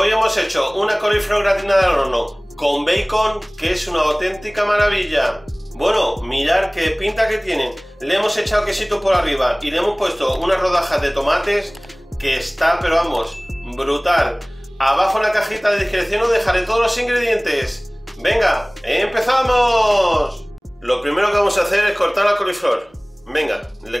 hoy hemos hecho una coliflor gratinada al horno con bacon, que es una auténtica maravilla. Bueno, mirad qué pinta que tienen. Le hemos echado quesito por arriba y le hemos puesto unas rodajas de tomates que está, pero vamos, brutal. Abajo en la cajita de descripción os dejaré todos los ingredientes. Venga, empezamos. Lo primero que vamos a hacer es cortar la coliflor. Venga, le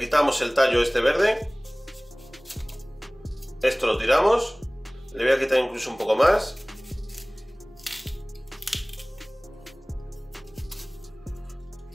quitamos el tallo este verde. Esto lo tiramos. Le voy a quitar incluso un poco más.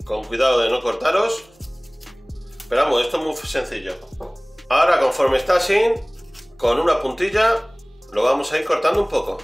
Con cuidado de no cortaros. Pero vamos, esto es muy sencillo. Ahora, conforme está así, con una puntilla, lo vamos a ir cortando un poco.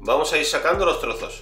Vamos a ir sacando los trozos.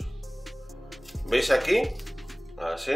¿Veis aquí? Así.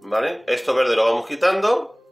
¿Vale? Esto verde lo vamos quitando.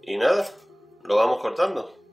Y nada, lo vamos cortando.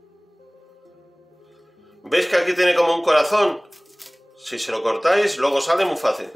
¿Veis que aquí tiene como un corazón? Si se lo cortáis, luego sale muy fácil.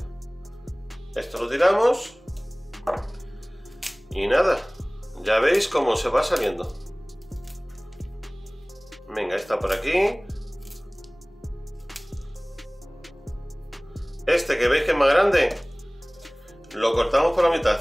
Esto lo tiramos. Y nada, ya veis cómo se va saliendo. Venga, está por aquí. Este que veis que es más grande, lo cortamos por la mitad.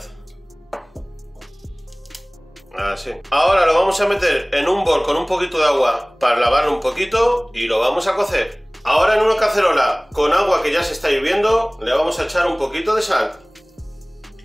Así. Ahora lo vamos a meter en un bol con un poquito de agua para lavarlo un poquito y lo vamos a cocer. Ahora en una cacerola con agua que ya se está hirviendo le vamos a echar un poquito de sal.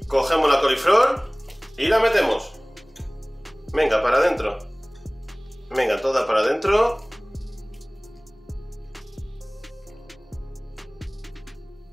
Cogemos la coliflor y la metemos. Venga, para adentro. Venga, toda para adentro.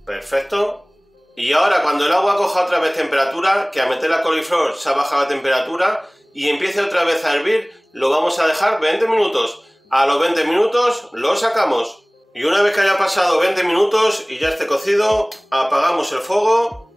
Perfecto. Y ahora cuando el agua coja otra vez temperatura, que a meter la coliflor se ha bajado la temperatura, y empiece otra vez a hervir, lo vamos a dejar 20 minutos. A los 20 minutos lo sacamos. Y una vez que haya pasado 20 minutos y ya esté cocido, apagamos el fuego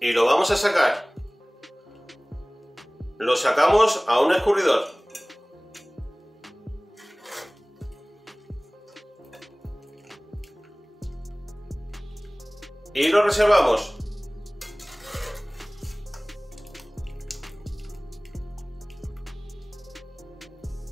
y lo vamos a sacar. Lo sacamos a un escurridor. Y lo reservamos.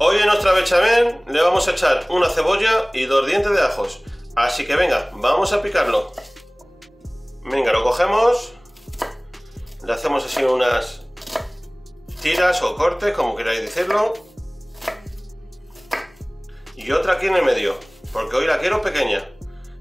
Hoy en nuestra bechamel le vamos a echar una cebolla y dos dientes de ajos. Así que venga, vamos a picarlo. Venga, lo cogemos. Le hacemos así unas tiras o cortes, como queráis decirlo. Y otra aquí en el medio, porque hoy la quiero pequeña.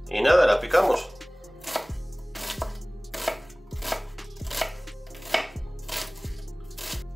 Y nada, la picamos.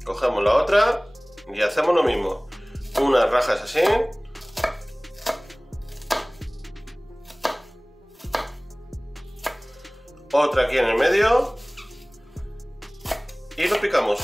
Cogemos la otra y hacemos lo mismo unas rajas así. Otra aquí en el medio. Y lo picamos.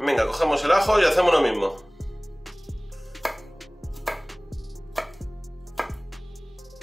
Venga, cogemos el ajo y hacemos lo mismo.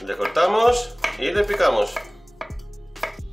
Le cortamos y le picamos.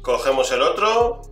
Cogemos el otro,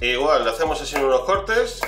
igual le hacemos así en unos cortes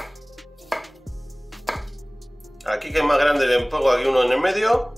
Aquí que es más grande le pongo aquí uno en el medio.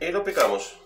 Y lo picamos.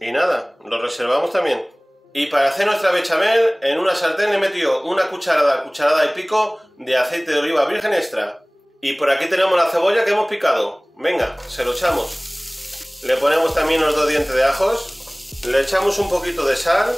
Y nada, lo reservamos también. Y para hacer nuestra bechamel, en una sartén le he metido una cucharada, cucharada y pico de aceite de oliva virgen extra. Y por aquí tenemos la cebolla que hemos picado. Venga, se lo echamos. Le ponemos también los dos dientes de ajos. Le echamos un poquito de sal.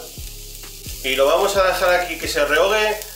Y lo vamos a dejar aquí que se rehogue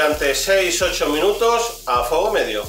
durante 6-8 minutos a fuego medio.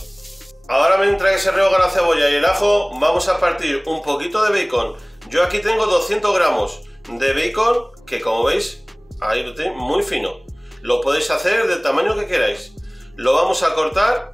Ahora mientras se rehoga la cebolla y el ajo, vamos a partir un poquito de bacon. Yo aquí tengo 200 gramos de bacon, que como veis, ahí lo muy fino. Lo podéis hacer del tamaño que queráis. Lo vamos a cortar,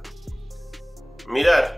mirad,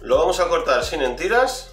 lo vamos a cortar sin entiras.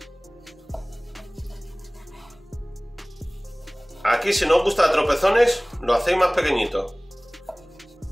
Aquí si no os gusta tropezones, lo hacéis más pequeñito.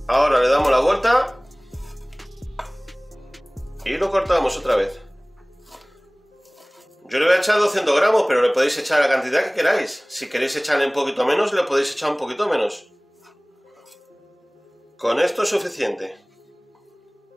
Ahora le damos la vuelta y lo cortamos otra vez. Yo le voy a echar 200 gramos, pero le podéis echar la cantidad que queráis. Si queréis echarle un poquito menos, le podéis echar un poquito menos. Con esto es suficiente.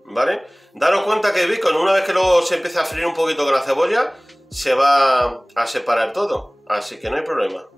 ¿Vale? Daros cuenta que el bacon, una vez que luego se empieza a freír un poquito con la cebolla, se va a separar todo. Así que no hay problema.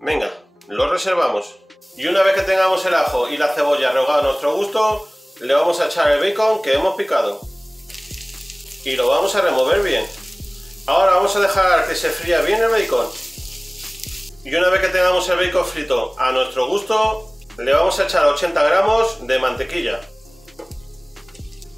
Venga, lo reservamos. Y una vez que tengamos el ajo y la cebolla rehogado a nuestro gusto, le vamos a echar el bacon que hemos picado. Y lo vamos a remover bien. Ahora vamos a dejar que se fría bien el bacon. Y una vez que tengamos el bacon frito a nuestro gusto, le vamos a echar 80 gramos de mantequilla.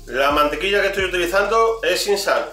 La mantequilla que estoy utilizando es sin sal.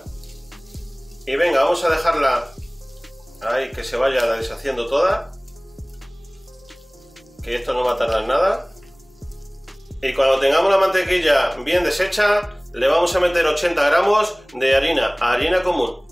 Y venga, vamos a dejarla ahí que se vaya deshaciendo toda. Que esto no va a tardar nada. Y cuando tengamos la mantequilla bien deshecha, le vamos a meter 80 gramos de harina, harina común.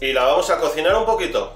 Y la vamos a cocinar un poquito.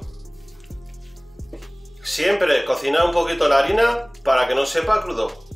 Siempre cocinar un poquito la harina para que no sepa crudo.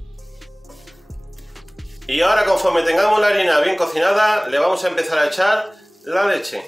Y ahora conforme tengamos la harina bien cocinada, le vamos a empezar a echar la leche.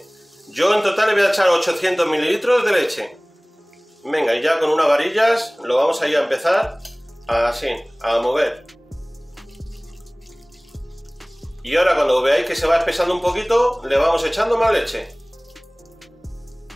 Yo en total le voy a echar 800 mililitros de leche. Venga, y ya con unas varillas lo vamos a ir a empezar así, a mover. Y ahora cuando veáis que se va espesando un poquito, le vamos echando más leche.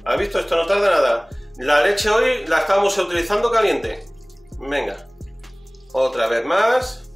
¿Has visto? Esto no tarda nada. La leche hoy la estamos utilizando caliente. Venga. Otra vez más.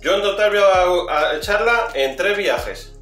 Yo en total voy a, echarla en tres viajes.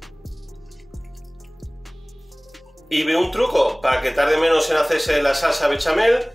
Y ve un truco para que tarde menos en hacerse la salsa bechamel,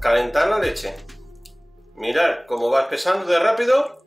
calentar la leche. Mirad cómo va espesando de rápido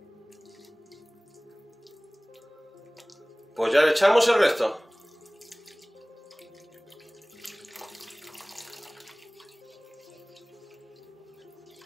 Pues ya le echamos el resto.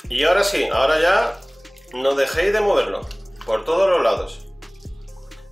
Y ahora sí, ahora ya no dejéis de moverlo por todos los lados.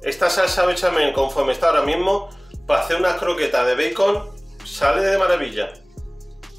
Esta salsa bechamel conforme está ahora mismo, para hacer una croqueta de bacon, sale de maravilla.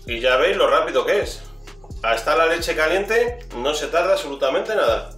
Y ya veis lo rápido que es. Hasta la leche caliente no se tarda absolutamente nada.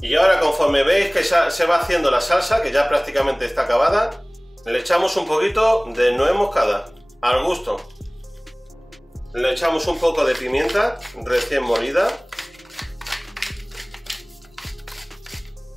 Y ahora conforme veis que se va haciendo la salsa, que ya prácticamente está acabada, le echamos un poquito de nuez moscada, al gusto. Le echamos un poco de pimienta recién molida.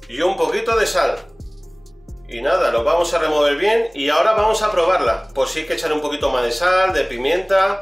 Y un poquito de sal. Y nada, lo vamos a remover bien y ahora vamos a probarla. Por si hay que echar un poquito más de sal, de pimienta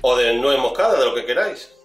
o de nuez moscada, de lo que queráis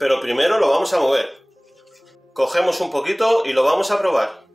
pero primero lo vamos a mover. Cogemos un poquito y lo vamos a probar.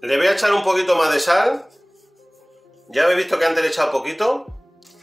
Le voy a echar un poquito más de sal. Ya habéis visto que antes le he poquito.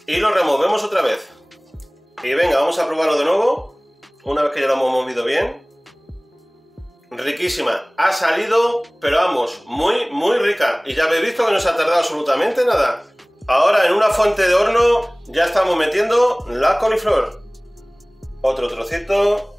Y lo removemos otra vez. Y venga, vamos a probarlo de nuevo. Una vez que ya lo hemos movido bien. Riquísima. Ha salido, pero vamos, muy, muy rica. Y ya habéis visto que no se ha tardado absolutamente nada. Ahora en una fuente de horno ya estamos metiendo la coliflor. Otro trocito.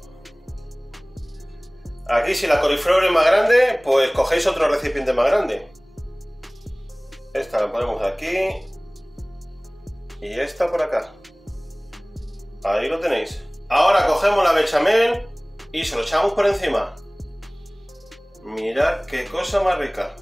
Aquí si la coliflor es más grande, pues cogéis otro recipiente más grande. Esta la ponemos aquí. Y esta por acá. Ahí lo tenéis. Ahora cogemos la bechamel y se lo echamos por encima. Mirad qué cosa más rica.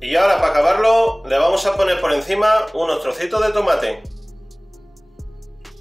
Y ahora para acabarlo le vamos a poner por encima unos trocitos de tomate.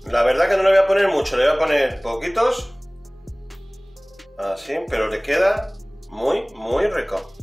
La verdad que no le voy a poner mucho, le voy a poner poquitos. Así, pero le queda muy, muy rico.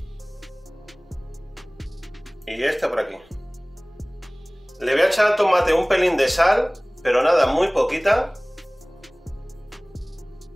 Y este por aquí. Le voy a echar al tomate un pelín de sal, pero nada, muy poquita.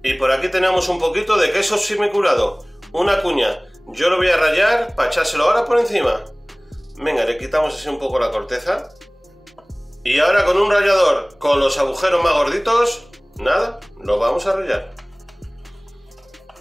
Y por aquí tenemos un poquito de queso curado, una cuña. Yo lo voy a rayar para echárselo ahora por encima. Venga, le quitamos así un poco la corteza. Y ahora con un rallador con los agujeros más gorditos, nada, lo vamos a rallar.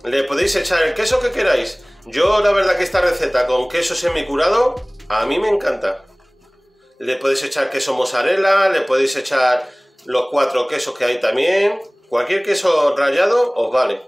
Le podéis echar el queso que queráis. Yo la verdad que esta receta con queso semicurado, a mí me encanta. Le podéis echar queso mozzarella, le podéis echar los cuatro quesos que hay también. Cualquier queso rallado os vale.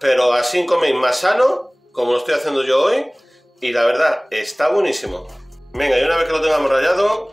Pero así coméis más sano, como lo estoy haciendo yo hoy. Y la verdad, está buenísimo. Venga, y una vez que lo tengamos rallado,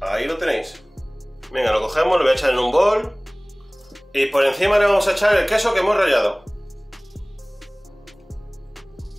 Ahí lo tenéis. Venga, lo cogemos, lo voy a echar en un bol. Y por encima le vamos a echar el queso que hemos rallado.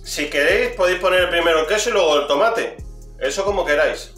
Si queréis, podéis poner primero el queso y luego el tomate. Eso como queráis.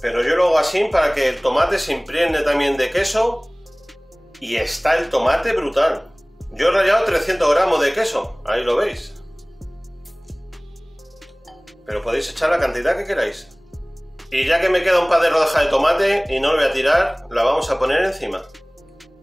Pero yo lo hago así para que el tomate se impregne también de queso. Y está el tomate brutal. Yo he rallado 300 gramos de queso. Ahí lo veis. Pero podéis echar la cantidad que queráis. Y ya que me queda un par de rodajas de tomate y no lo voy a tirar, la vamos a poner encima.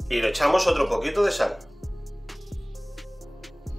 Y le echamos otro poquito de sal.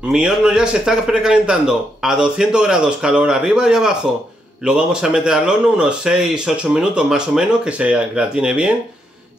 Mi horno ya se está precalentando a 200 grados, calor arriba y abajo. Lo vamos a meter al horno unos 6-8 minutos más o menos, que se gratine bien.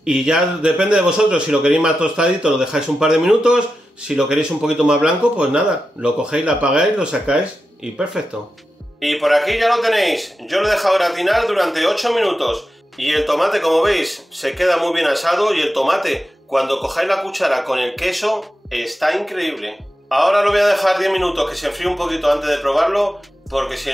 Y ya depende de vosotros, si lo queréis más tostadito lo dejáis un par de minutos, si lo queréis un poquito más blanco, pues nada, lo cogéis, lo apagáis, lo sacáis y perfecto. Y por aquí ya lo tenéis, yo lo he dejado gratinar durante 8 minutos y el tomate como veis se queda muy bien asado y el tomate cuando cojáis la cuchara con el queso está increíble. Ahora lo voy a dejar 10 minutos que se enfríe un poquito antes de probarlo porque si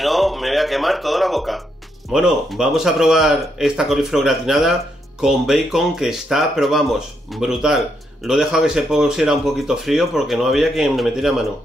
no me voy a quemar toda la boca. Bueno, vamos a probar esta coliflor gratinada con bacon que está, probamos, brutal. Lo he dejado que se pusiera un poquito frío porque no había quien me metiera mano.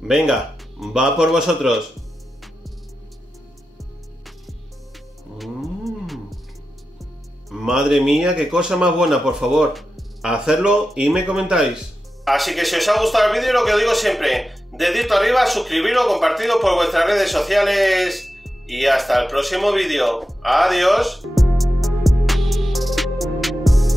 Venga, va por vosotros. Madre mía, qué cosa más buena, por favor. Hacerlo y me comentáis. Así que si os ha gustado el vídeo, lo que os digo siempre, dedito arriba, suscribiros, compartido por vuestras redes sociales y hasta el próximo vídeo. Adiós.